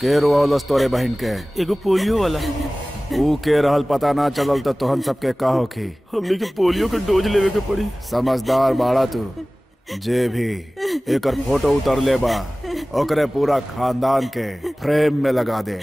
के रोवलस तोरे बहन के। एगो पोलियो वाला। ऊ के रहल पता ना चलल तो तोहन सबके का होखी हमने के पोलियो के डोज लेवे के पड़ी। समझदार बाड़ा तू। जे भी एकर फ़ोटो उतर ले बा। ओकरे पूरा खानदान के फ्रेम में लगा दे।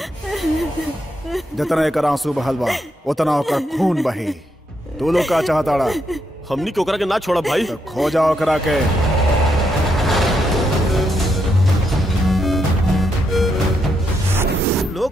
जितना एकर आँसू बहल बा उतना ओकर खून बही। तू लोग का चाहताड़ा हमनी के ओकरा के ना छोड़ा भाई। तो खोजा ओकरा के।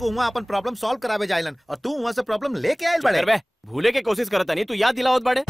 लोग वहाँ अपन प्रॉब्लम सॉल्व करावे जाइलन और तू वहाँ से प्रॉब्लम लेके आयल बड़े। भूले के कोशिश करता नहीं तू याद दिलावत बड़े।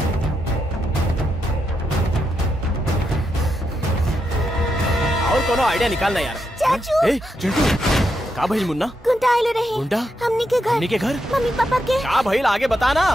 और कोनो आइडिया निकालना यार। चाचू। ए चिंटू का भइल मुन्ना? गुंडा आइले रहे। गुंडा? हमनी के घर। हमनी के घर? मम्मी पापा के। का भइल आगे बता ना।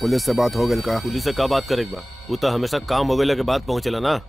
पुलिस से बात हो गई का? पुलिस से का बात करे बा उ तो हमेशा काम हो गइला के बाद पहुंचेला ना।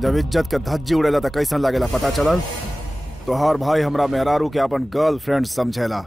जब इज़्ज़त के धज्जी उड़ेला त कैसन लागेला पता चलल तोहार भाई हमरा मेहरारू के अपन गर्लफ्रेंड समझेला।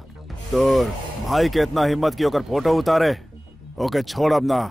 तो भाई के इतना हिम्मत की ओकर फ़ोटो उतारे? ओके छोड़ब ना।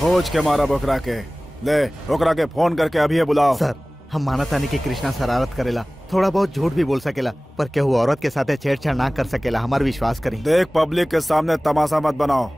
खोज के मारब ओकरा के। ले ओकरा के फ़ोन करके अभी बुलाओ। सर हम माना नहीं कि कृष्णा शरारत करेला। थोड़ा बहुत झूठ भी बोल सकेला पर केहू औरत के साथ छेड़छाड़ ना कर सकेला हमार विश्वास करी। देख पब्लिक के सामने तमाशा मत बनाओ।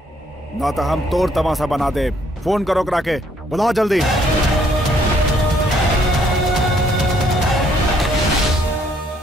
ना तो हम तोर तमाशा बना दे। फ़ोन करो ओकरा के बुलाओ जल्दी।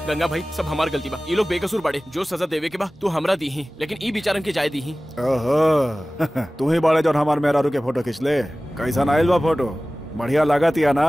गंगा भाई सब हमार गलती बा। ये लोग बेकसूर बाड़े। जो सजा देवे के बा तू हमरा दी ही। लेकिन ई बिचारन के जाय दी ही। ओहो। तू ही बड़े जो हमार मेहरारू के फ़ोटो खींच ले कैसा आयल बा फ़ोटो? बढ़िया लागत या ना?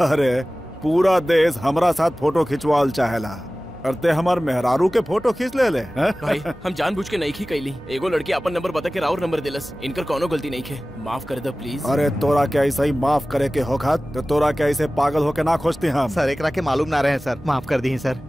अरे पूरा देश हमरा साथ फ़ोटो खिंचवाल चाहेला। अरे हमार मेहरारू के फ़ोटो खींच ले ले हैं? भाई हम जानबूझ के नहीं खी कैली। एगो लड़की अपन नंबर बता के राउर नंबर दिलस। इनकर कोनो गलती नहीं खे। माफ़ कर दो प्लीज़ अरे तोरा के ऐसा ही माफ़ करे के होखा तो तोरा के ऐसे पागल होके ना खोजती हम। सर एकरा के मालूम ना रहे सर। माफ़ कर दी सर।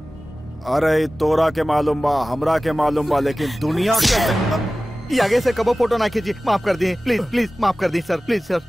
अरे तोरा के मालूम बा हमरा के मालूम बा लेकिन दुनिया के आगे से कबो फ़ोटो ना खींची। माफ़ कर दी प्लीज़ प्लीज़ माफ़ कर दी सर प्लीज़ सर।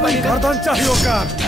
गर्दन चाहिए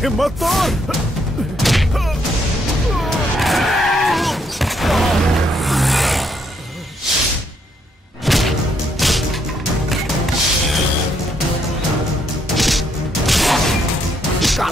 के ते इतना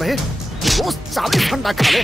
का रे वो चालीस घंटा खा ले।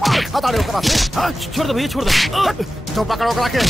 मार खाता रे ओकरा से हाँ? छोड़ दो भैया छोड़ दो। तो पकड़ो ओकरा के।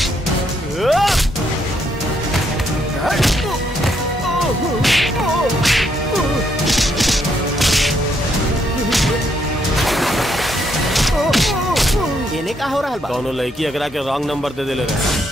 येने का हो रहा बा कोनो लड़की अगरा के रॉन्ग नंबर दे देले रहे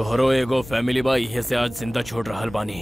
तोहरो एगो फैमिली बा इहे से आज ज़िंदा छोड़ रहल बानी।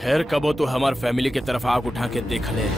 खैर कबो तू हमार फैमिली के तरफ़ आग उठा के देख ले।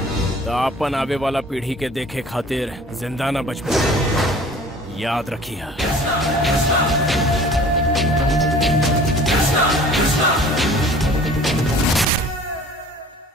तो अपन आवे वाला पीढ़ी के देखे खातिर ज़िंदा ना बच पाए याद रखिया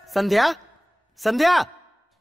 संध्या? संध्या?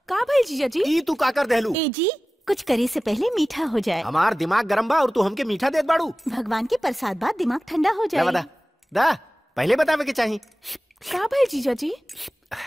का भाई जीजा जी ई तू का कर देहलू? ए जी? कुछ करे से पहले मीठा हो जाए। हमार दिमाग गरम बा और तू हमके मीठा देत बाड़ू। भगवान के प्रसाद बाद दिमाग ठंडा हो दा जाए। दा दा पहले बतावे के चाही। का भाई जीजा? जी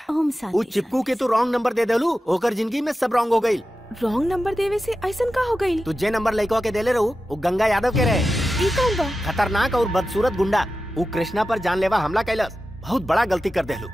ओम शांति चिपकू के तू रॉन्ग नंबर दे देलू ओकर ज़िंदगी में सब रॉन्ग हो गई रॉन्ग नंबर देवे से ऐसा का हो गई तू जे नंबर लड़का के देले रहू वो गंगा यादव के रहे। ई कौन बा? खतरनाक और बदसूरत गुंडा वो कृष्णा पर जानलेवा हमला कैलस बहुत बड़ा गलती कर देलू।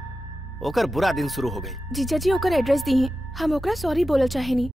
ओकर बुरा दिन शुरू हो गई जीजा जी ओकर एड्रेस दी हम ओकरा सॉरी बोलल चाहेनी।